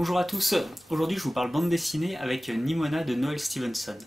Bonjour à tous, aujourd'hui je vous parle bande dessinée avec Nimona de Noel Stevenson.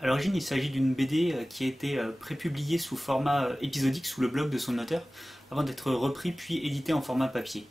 A l'origine il s'agit d'une BD euh, qui a été euh, prépubliée sous format euh, épisodique sous le blog de son auteur avant d'être repris puis édité en format papier.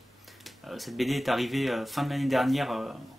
Cette BD est arrivée fin de l'année dernière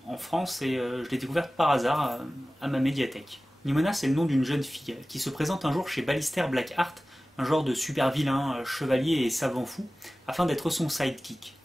en France et je l'ai découverte par hasard à ma médiathèque. Nimona c'est le nom d'une jeune fille qui se présente un jour chez Ballister Blackheart, un genre de super vilain, chevalier et savant fou, afin d'être son sidekick.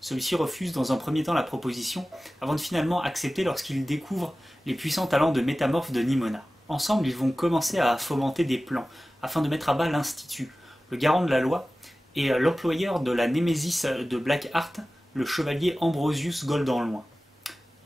Celui-ci refuse dans un premier temps la proposition, avant de finalement accepter lorsqu'il découvre les puissants talents de métamorphe de Nimona. Ensemble, ils vont commencer à fomenter des plans, afin de mettre à bas l'Institut, le garant de la loi, et l'employeur de la Némésis de Blackheart, le chevalier Ambrosius Goldenloin.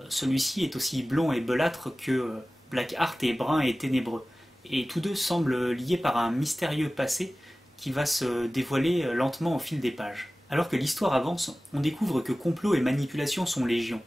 Celui-ci est aussi blond et belâtre que Blackheart est brun et ténébreux, et tous deux semblent liés par un mystérieux passé qui va se dévoiler lentement au fil des pages. Alors que l'histoire avance, on découvre que complot et manipulation sont légion,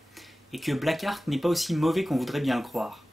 et que Blackheart n'est pas aussi mauvais qu'on voudrait bien le croire.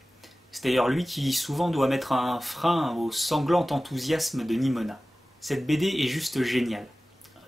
C'est d'ailleurs lui qui souvent doit mettre un frein au sanglant enthousiasme de Nimona. Cette BD est juste géniale.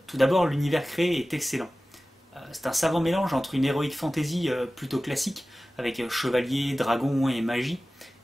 Tout d'abord, l'univers créé est excellent. Euh, c'est un savant mélange entre une héroïque fantasy euh, plutôt classique, avec chevaliers, dragons et magie,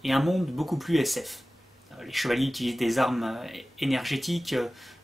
et un monde beaucoup plus SF. Euh, les chevaliers utilisent des armes énergétiques,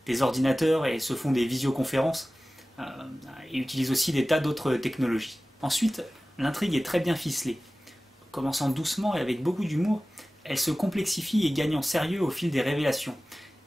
des ordinateurs et se font des visioconférences, euh, et utilise aussi des tas d'autres technologies. Ensuite, l'intrigue est très bien ficelée. Commençant doucement et avec beaucoup d'humour, elle se complexifie et gagne en sérieux au fil des révélations,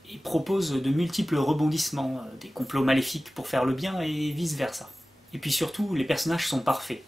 et propose de multiples rebondissements, euh, des complots maléfiques pour faire le bien et vice-versa. Et puis surtout, les personnages sont parfaits,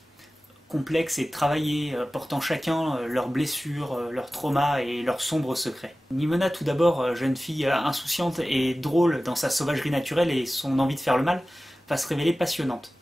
complexes et travaillés, euh, portant chacun leurs blessures, leurs traumas et leurs sombres secrets. Nimona, tout d'abord, jeune fille insouciante et drôle dans sa sauvagerie naturelle et son envie de faire le mal, va se révéler passionnante.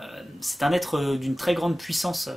Euh, c'est un être euh, d'une très grande puissance euh,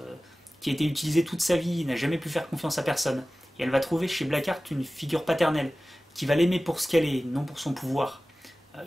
qui a été utilisé toute sa vie, n'a jamais pu faire confiance à personne. Et elle va trouver chez Blackheart une figure paternelle, qui va l'aimer pour ce qu'elle est, non pour son pouvoir,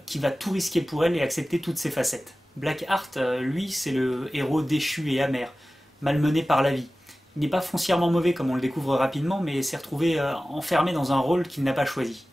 qui va tout risquer pour elle et accepter toutes ses facettes. Blackheart, lui, c'est le héros déchu et amer, malmené par la vie. Il n'est pas foncièrement mauvais comme on le découvre rapidement, mais s'est retrouvé enfermé dans un rôle qu'il n'a pas choisi.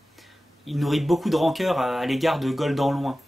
Il nourrit beaucoup de rancœur à l'égard de Gold en loin,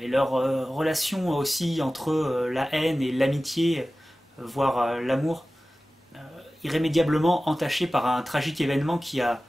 et leur euh, relation aussi entre euh, la haine et l'amitié, euh, voire l'amour, irrémédiablement entachée par un tragique événement qui a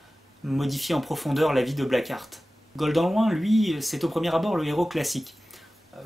modifié en profondeur la vie de Blackheart. Goldenloin, lui, c'est au premier abord le héros classique.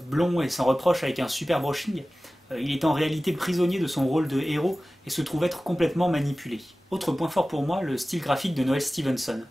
Blond et sans reproche avec un super brushing, il est en réalité prisonnier de son rôle de héros et se trouve être complètement manipulé. Autre point fort pour moi, le style graphique de Noel Stevenson.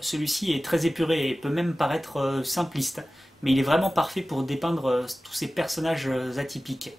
Celui-ci est très épuré et peut même paraître simpliste, mais il est vraiment parfait pour dépeindre euh, tous ces personnages euh, atypiques.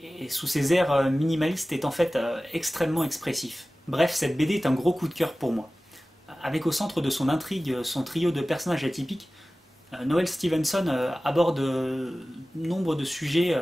Et sous ses airs euh, minimalistes est en fait extrêmement expressif. Bref, cette BD est un gros coup de cœur pour moi. Avec au centre de son intrigue son trio de personnages atypiques, Noel Stevenson aborde nombre de sujets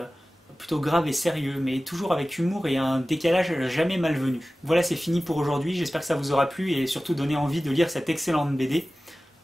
plutôt graves et sérieux, mais toujours avec humour et un décalage jamais malvenu. Voilà, c'est fini pour aujourd'hui, j'espère que ça vous aura plu et surtout donné envie de lire cette excellente BD.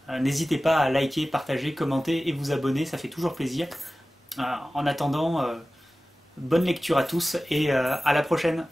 Euh, n'hésitez pas à liker, partager, commenter et vous abonner, ça fait toujours plaisir. Euh, en attendant, euh, bonne lecture à tous et à la prochaine